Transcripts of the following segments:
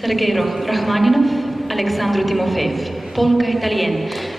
Sergei Rahmaninov, Alexandru Timofeev, Polca Italien,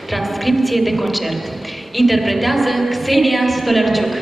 transcripție de concert. Interpretează Xenia Stolarciuc.